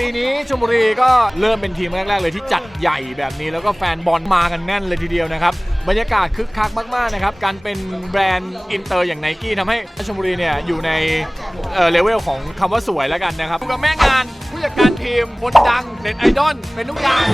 ปีนี้ชลบุรีก็เริ่มเป็นทีมแรก ๆ เลยที่จัดใหญ่แบบนี้แล้วก็แฟนบอลมากันแน่นเลยทีเดียวนะครับบรรยากาศคึกคักมากๆนะครับการเป็นแบรนด์อินเตอร์อย่างไนกี้ทำให้ชลบุรีเนี่ยอยู่ในเอ่อเลเวลของคำว่าสวยแล้วกันนะครับกับแม่งานผู้จัดการทีมคนดังเน็ตไอดอลเป็นทุกอย่าง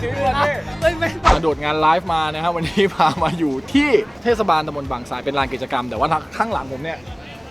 ชื่ออะไรเฮ้ยไม่มาโดดงานไลฟ์มานะครับวันนี้พามาอยู่ที่เทศบาลตำบลบางสายเป็นลานกิจกรรม แต่ว่าข้างหลังผมเนี่ย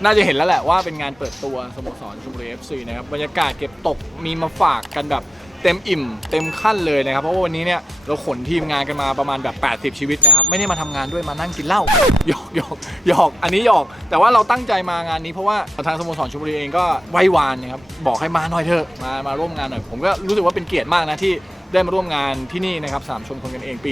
น่าจะเห็นแล้วแหละว่าเป็นงานเปิดตัวสโมสรชลบุรี FC นะครับบรรยากาศเก็บตกมีมาฝากกันแบบเต็มอิ่ม เต็มขั้นเลยนะครับ เพราะว่าวันนี้เนี่ยเราขนทีมงานกันมาประมาณแบบ 80 ชีวิตนะครับ ไม่ได้มาทำงานด้วยมานั่งกินเหล้าหยอกหยอกหยอกอันนี้หยอก แต่ว่าเราตั้งใจมางานนี้เพราะว่าทางสโมสรชลบุรีเองก็ไหว้วานนะครับบอกให้มาหน่อยเถอะมามาร่วมงานหน่อยผมก็รู้สึกว่าเป็นเกียรติมากนะที่ ได้มาร่วมงานที่นี่นะครับฉลามชนคนกันเองปี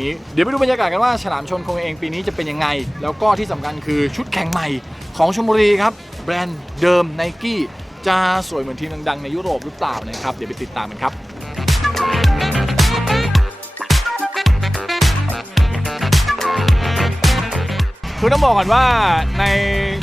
นี้ เดี๋ยวไปดูบรรยากาศกันว่าฉลามชนคนกันเองปีนี้จะเป็นยังไง แล้วก็ที่สำคัญคือชุดแข่งใหม่ของชลบุรีครับแบรนด์เดิมไนกี้จะสวยเหมือนทีมดังๆในยุโรปหรือเปล่านะครับเดี๋ยวไปติดตามกันครับคือต้องบอกก่อนว่าใน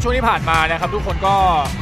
ช่วงที่ผ่านมานะครับทุกคนก็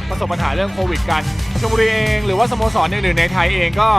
ประสบปัญหาเรื่องโควิดกันชลบุรีเองหรือว่าสโมสรอื่นๆในไทยเองก็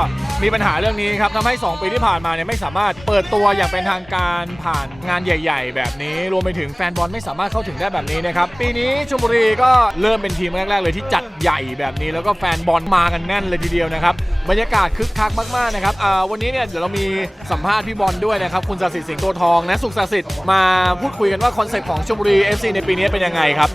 มีปัญหาเรื่องนี้ครับทำให้ 2 ปีที่ผ่านมาเนี่ยไม่สามารถเปิดตัวอย่างเป็นทางการผ่านงานใหญ่ ๆ แบบนี้ รวมไปถึงแฟนบอลไม่สามารถเข้าถึงได้แบบนี้นะครับ ปีนี้ชลบุรีก็เริ่มเป็นทีมแรกๆเลยที่จัดใหญ่แบบนี้ แล้วก็แฟนบอลมากันแน่นเลยทีเดียวนะครับบรรยากาศคึกคักมากๆนะครับวันนี้เนี่ยเดี๋ยวเรามีสัมภาษณ์พี่บอลด้วยนะครับคุณศักดิ์สิทธิ์สิงโตทองนะสุขศักดิ์สิทธิ์มาพูดคุยกันว่าคอนเซ็ปต์ของชลบุรี FC ในปีนี้เป็นยังไงครับ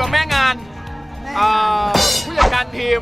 กับแม่งานผู้จัดการทีม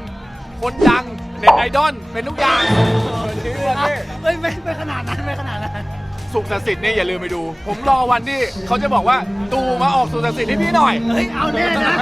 คนดังเน็ตไอดอลเป็นทุกอย่างชื่ออะไรเฮ้ยไม่ไม่ขนาดนั้นไม่ขนาดนั้นสุขศักดิ์สิทธิ์เนี่ยอย่าลืมไปดู ผมรอวันที่เขาจะบอกว่าตูมาออกสุขศักดิ์สิทธิ์ให้พี่หน่อย เฮ้ยเอาแน่นะ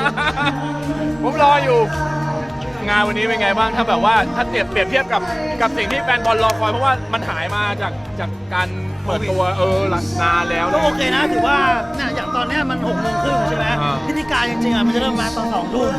ผมรออยู่ งานวันนี้เป็นไงบ้างถ้าแบบว่าถ้าเปรียบเปรียบเทียบกับกับสิ่งที่แฟนบอลรอคอยเพราะว่ามันหายมาจากจากการเปิดตัวเออหลังนานแล้วก็โอเคนะถือว่าเนี่ยอย่างตอนเนี้ยมันหกโมงครึ่งใช่ไหมอ่าพิธีการจริงๆอะมันจะเริ่มมาตอนสองทุ่ม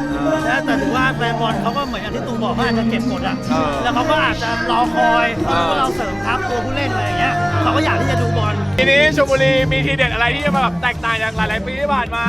นะแต่ถือว่าแฟนบอลเขาก็เหมือนอย่างที่ตูบอกว่าอาจจะเก็บกดอะเออแล้วเขาก็อาจจะรอคอยเออว่าเราเสริมทัพตัวผู้เล่นอะไรอย่างเงี้ยเขาก็อยากที่จะดูบอลทีนี้ชลบุรีมีทีเด็ดอะไรที่จะมาแบบแตกต่างจากหลายๆปีที่ผ่านมา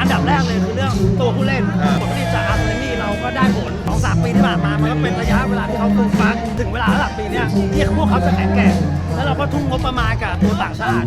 อันดับแรก ตัวผู้เล่นผลผลิตจากอาร์เซนอลเราก็ได้ผลของสามปีที่ผ่านมา มันก็เป็นระยะเวลาที่เขาฝึกฟักถึงเวลาระดับปีเนี้ยที่พวกเขาจะแข็งแกร่งแล้วเราก็ทุ่มงบประมาณกับตัวต่างชาติ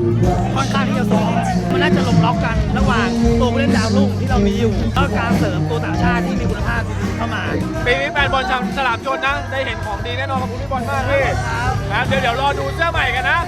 ค่อนข้างที่จะสูงมันน่าจะลงล็อกกันระหว่างตัวผู้เล่นดาวรุ่งที่เรามีอยู่แล้วการเสริมตัวต่างชาติที่มีคุณภาพดีๆเข้ามาปีนี้แฟนบอลชาวสลามชนนะ ได้เห็นของดีแน่นอนขอบคุณพี่บอลมากพี่นะเดี๋ยวเดี๋ยวรอดูเสื้อใหม่กันนะ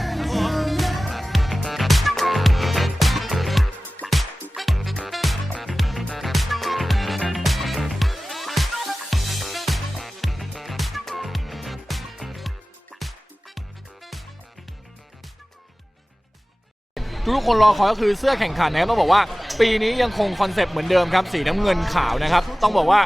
ทุกคนรอคอยก็คือเสื้อแข่งขันนะครับต้องบอกว่าปีนี้ยังคงคอนเซปต์เหมือนเดิมครับสีน้ำเงินขาวนะครับต้องบอกว่า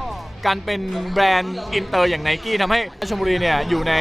การเป็นแบรนด์อินเตอร์อย่างไนกี้ทำให้ชลบุรีเนี่ยอยู่ใน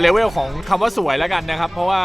เลเวลของคำว่าสวยแล้วกันนะครับ เพราะว่า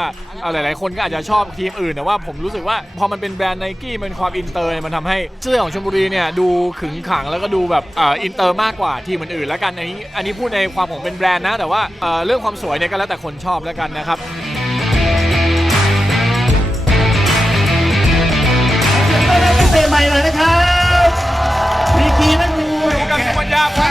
หลาย ๆ คนก็อาจจะชอบทีมอื่นแต่ว่าผมรู้สึกว่าพอมันเป็นแบรนด์ไนกี้มันความอินเตอร์มันทำให้เสื้อของชลบุรีเนี่ยดูขึงขังแล้วก็ดูแบบอินเตอร์มากกว่าทีมอื่นๆแล้วกันอันนี้อันนี้พูดในความของเป็นแบรนด์นะแต่ว่าเรื่องความสวยเนี่ยก็แล้วแต่คนชอบแล้วกันนะครับ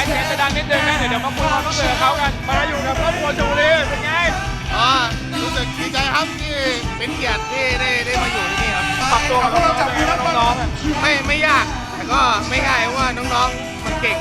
ายเสียงจะดังนิดนึงนะ เดี๋ยวเดี๋ยวมาคุยความรู้สึกกับเขากัน มาอยู่กับครอบครัวชลบุรีเป็นไงอ๋อรู้สึกดีใจครับที่เป็นเกียรติที่ได้ได้มาอยู่ที่นี่ครับปรับตัวกับน้องๆไม่ไม่ยาก แต่ก็ไม่ง่ายเพราะว่าน้องๆมันเก่ง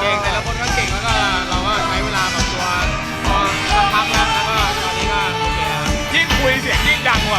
เก่งแต่ละคนก็เก่งแล้วก็เราก็ใช้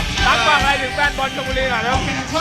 ยิ่งดังฝากอะไรถึงแฟนบอลชลบุรีหน่อยแล้วก็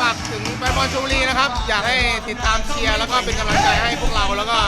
ฝากถึงแฟนบอลชลบุรีนะครับ อยากให้ติดตามเชียร์แล้วก็เป็นกำลังใจให้พวกเราแล้วก็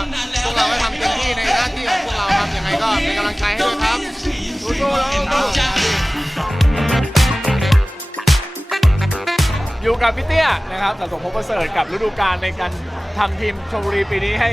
พวกเราให้ทำเต็มที่ อยู่กับพี่เตี้ยนะครับสะสมพบประเสริฐกับฤดูกาลในการทำทีมชลบุรีปีนี้ให้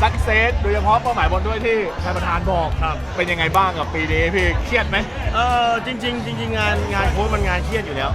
สักเซสโดยเฉพาะเป้าหมายบอลด้วยที่ท่านประธานบอกครับ เป็นยังไงบ้างกับปีนี้พี่เครียดไหมเออจริง ๆ จริง ๆ งานงานโค้ชมันงานเครียดอยู่แล้ว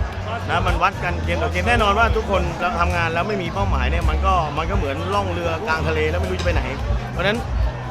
นะมันวัดกันเกมต่อเกมแน่นอนว่าทุกคนเราทำงานแล้วไม่มีเป้าหมายเนี่ยมันก็มันก็เหมือนล่องเรือกลางทะเลแล้วไม่รู้จะไปไหน เพราะฉะนั้น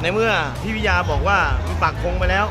ในเมื่อพี่วิยาบอกว่ามันปักคงไปแล้ว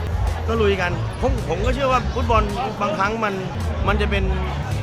ก็ลุยกันผมผมก็เชื่อว่าฟุตบอลบางครั้งมันมันจะเป็น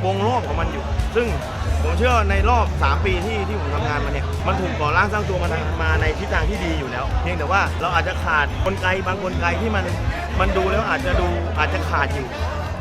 วงรอบของมันอยู่ ซึ่งผมเชื่อว่าในรอบ 3 ปีที่ที่ผมทำงานมาเนี่ย มันถูกก่อร่างสร้างตัวมาทางมาในทิศทางที่ดีอยู่แล้ว เพียงแต่ว่าเราอาจจะขาดกลไกบางกลไกที่มันมันดูแล้วอาจจะดูอาจจะขาดอยู่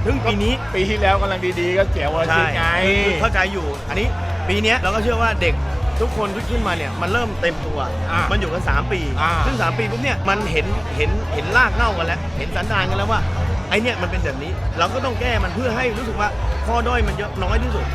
ซึ่งปีนี้ ปีที่แล้วกำลังดีๆ ก็เสียวันอาทิตย์ไง คือเข้าใจอยู่ อันนี้ปีเนี้ยเราก็เชื่อว่าเด็กทุกคนที่ขึ้นมาเนี่ยมันเริ่มเต็มตัว อ่ามัมันอยู่กัน 3 ปี อ่าซึ่ง 3 ปีปุ๊บเนี่ยมันเห็นเห็นเห็นรากเหง้ากันแล้ว เห็นสันดานกันแล้วว่าไอ เนี่ยมันเป็นแบบนี้ เราก็ต้องแก้มันเพื่อให้รู้สึกว่าข้อด้อยมันเยอะน้อยที่สุด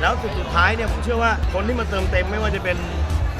แล้วสุดสุดท้ายเนี่ยผมเชื่อว่าคนที่มาเติมเต็มไม่ว่าจะเป็น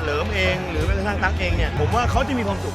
เหลิมเองหรือแม้กระทั่งตั๊กเองเนี่ยผมว่าเขาจะมีความสุข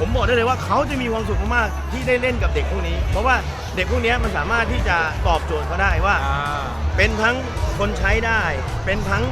ผมบอกได้เลยว่าเขาจะมีความสุขมากๆที่ได้เล่นกับเด็กพวกนี้ เพราะว่าเด็กพวกเนี้ยมันสามารถที่จะตอบโจทย์เขาได้ว่าอ่า เป็นทั้งคนใช้ได้ เป็นทั้ง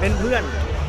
เป็นเพื่อน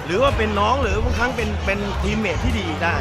หรือว่าเป็นน้องหรือบางครั้งเป็นเป็นทีมเมทที่ดีได้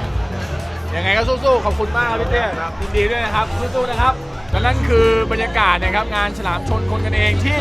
ยังไงก็สู้ๆขอบคุณมากครับพี่เต้ครับยินดีด้วยนะครับสู้ๆนะครับ และนั่นคือบรรยากาศนะครับงานฉลามชนคนกันเองที่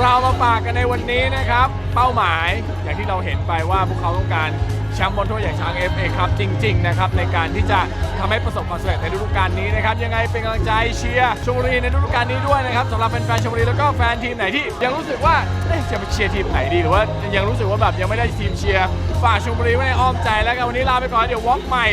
เรามาฝากกันในวันนี้นะครับ เป้าหมายอย่างที่เราเห็นไปว่าพวกเขาต้องการ แชมป์บอลถ้วยใหญ่ช้าง FA ครับจริง ๆ นะครับ ในการที่จะทำให้ประสบความสำเร็จในฤดูกาลนี้นะครับ ยังไงเป็นกำลังใจเชียร์ชลบุรีในฤดูกาลนี้ด้วยนะครับสำหรับแฟนๆชลบุรีแล้วก็แฟนทีมไหนที่ ยังรู้สึกว่าจะไปเชียร์ทีมไหนดีหรือว่ายังรู้สึกว่าแบบยังไม่ได้ทีมเชียร์ฝากชลบุรีไว้ในอ้อมใจแล้วกันวันนี้ลาไปก่อนเดี๋ยววอล์กใหม่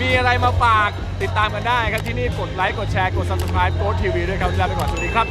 มีอะไรมาฝากติดตามกันได้ครับที่นี่กดไลค์กดแชร์กด subscribe โค้ดทีวีด้วยครับลาไปก่อนสวัสดีครับ